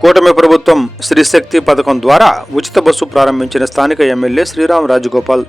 కూటమి ప్రభుత్వం శ్రీశక్తి పథకం ద్వారా ఉచిత బస్సు ప్రారంభించిన స్థానిక MLA Sriram Rajagopal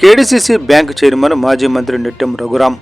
KDCC bank chairman మాజీ మంత్రి నిట్టెం రఘురాం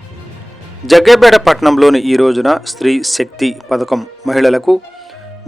జగ్గేపేట పట్టణంలోని ఈ రోజున స్త్రీ శక్తి పథకం మహిళలకు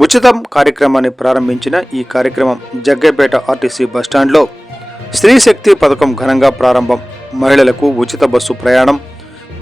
ఉచితం కార్యక్రమాన్ని ప్రారంభించిన ఈ కార్యక్రమం జగ్గేపేట ఆర్టీసీ బస్టాండ్లో స్త్రీ శక్తి పథకం ఘనంగా ప్రారంభం. మహిళలకు ఉచిత బస్సు ప్రయాణం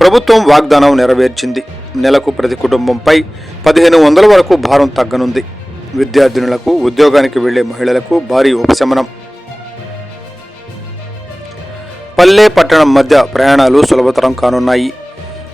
ప్రభుత్వం వాగ్దానం నెరవేర్చింది. నెలకు ప్రతి కుటుంబంపై పదిహేను వందల వరకు భారం తగ్గనుంది. విద్యార్థినులకు ఉద్యోగానికి వెళ్ళే మహిళలకు భారీ ఉపశమనం. పల్లె పట్టణం మధ్య ప్రయాణాలు సులభతరం కానున్నాయి.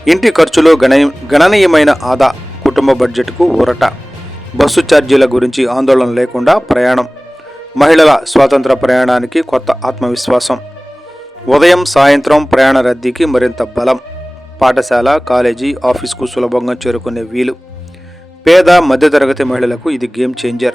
ఇంటి ఖర్చులో గణ గణనీయమైన ఆదా కుటుంబ బడ్జెట్కు ఊరట. బస్సు ఛార్జీల గురించి ఆందోళన లేకుండా ప్రయాణం. మహిళల స్వాతంత్ర ప్రయాణానికి కొత్త ఆత్మవిశ్వాసం. ఉదయం సాయంత్రం ప్రయాణ రద్దీకి మరింత బలం. పాఠశాల కాలేజీ ఆఫీస్కు సులభంగా చేరుకునే వీలు. పేద మధ్యతరగతి మహిళలకు ఇది గేమ్ చేంజర్.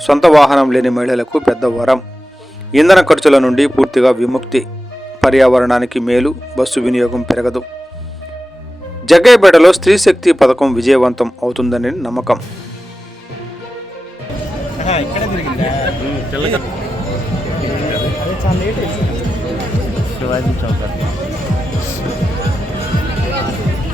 సొంత వాహనం లేని మహిళలకు పెద్ద వరం. ఇంధన ఖర్చుల నుండి పూర్తిగా విముక్తి. పర్యావరణానికి మేలు బస్సు వినియోగం పెరగదు. జగ్గయ్యపేటలో స్త్రీ శక్తి పథకం విజయవంతం అవుతుందని నమ్మకం. శివాజీ చౌక్.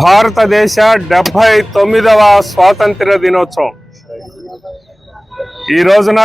భారతదేశ డెబ్భై తొమ్మిదవ స్వాతంత్ర దినోత్సవం. ఈ రోజున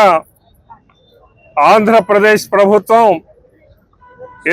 ఆంధ్రప్రదేశ్ ప్రభుత్వం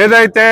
ఏదైతే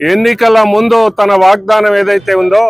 ఎన్నికల ముందు తన వాగ్దానం ఏదైతే ఉందో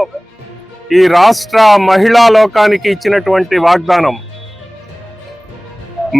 ఈ రాష్ట్ర మహిళా లోకానికి ఇచ్చినటువంటి వాగ్దానం.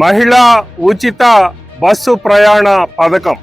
మహిళా ఉచిత బస్సు ప్రయాణ పథకం.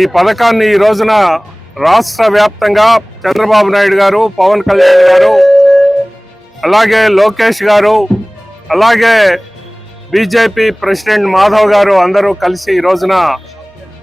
ఈ పథకాన్ని ఈ రోజున రాష్ట్ర వ్యాప్తంగా చంద్రబాబు నాయుడు గారు పవన్ కళ్యాణ్ గారు అలాగే లోకేష్ గారు అలాగే బీజేపీ ప్రెసిడెంట్ మాధవ్ గారు అందరూ కలిసి ఈ రోజున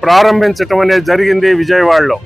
ప్రారంభించటం అనేది జరిగింది విజయవాడలో.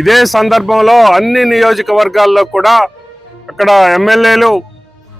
ఇదే సందర్భంలో అన్ని నియోజకవర్గాల్లో కూడా అక్కడ ఎమ్మెల్యేలు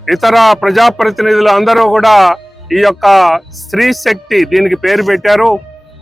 ఇతర ప్రజాప్రతినిధులు అందరూ కూడా ఈ యొక్క స్త్రీ శక్తి దీనికి పేరు పెట్టారు.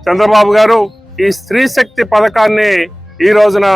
చంద్రబాబు గారు ఈ స్త్రీ శక్తి పథకాన్ని ఈ రోజున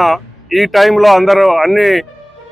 ఈ టైంలో అందరూ అన్ని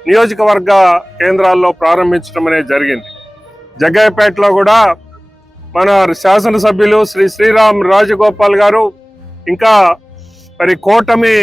నియోజకవర్గ కేంద్రాల్లో ప్రారంభించడం అనేది జరిగింది. జగ్గయ్యపేటలో కూడా మన శాసనసభ్యులు శ్రీ శ్రీరామ్ రాజగోపాల్ గారు ఇంకా మరి కూటమి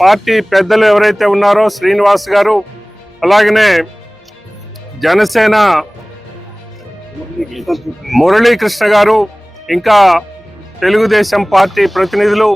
పార్టీ పెద్దలు ఎవరైతే ఉన్నారో శ్రీనివాస్ గారు అలాగనే జనసేన మురళీకృష్ణ గారు ఇంకా తెలుగుదేశం పార్టీ ప్రతినిధులు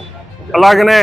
అలాగనే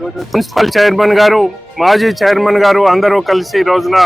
మున్సిపల్ చైర్మన్ గారు మాజీ చైర్మన్ గారు అందరూ కలిసి ఈ రోజున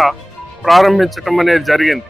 ప్రారంభించటం అనేది జరిగింది.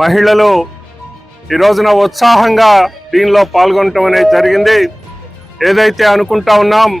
మహిళలు ఈ రోజున ఉత్సాహంగా దీనిలో పాల్గొనటం అనేది జరిగింది. ఏదైతే అనుకుంటా ఉన్నాం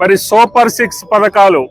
మరి సూపర్ సిక్స్ పథకాలు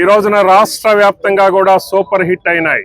ఈ రోజున రాష్ట్ర వ్యాప్తంగా కూడా సూపర్ హిట్ అయినాయి.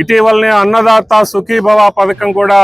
ఇటీవలనే అన్నదాత సుఖీభవ పథకం కూడా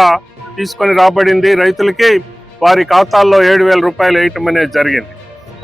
తీసుకొని రాబడింది రైతులకి. వారి ఖాతాల్లో ఏడు వేల రూపాయలు వేయటం అనేది జరిగింది.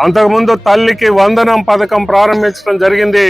అంతకుముందు తల్లికి వందనం పథకం ప్రారంభించడం జరిగింది.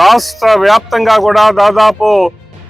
రాష్ట్ర వ్యాప్తంగా కూడా దాదాపు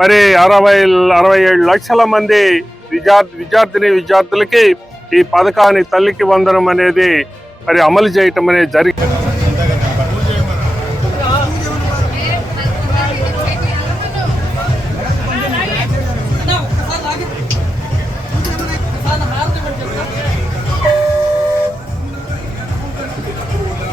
మరి అరవై అరవై ఏడు లక్షల మంది విద్యార్థి విద్యార్థిని విద్యార్థులకి ఈ పథకాన్ని తల్లికి వందనం అనేది మరి అమలు చేయటం అనేది జరిగింది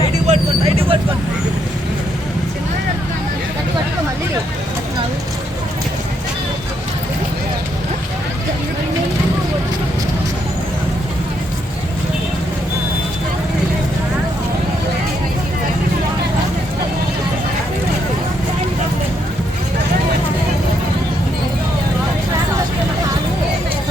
ఐడి పట్టుకోండి ఐడి పట్టుకోండి పట్టుకో మళ్ళీ.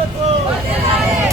మద్దతు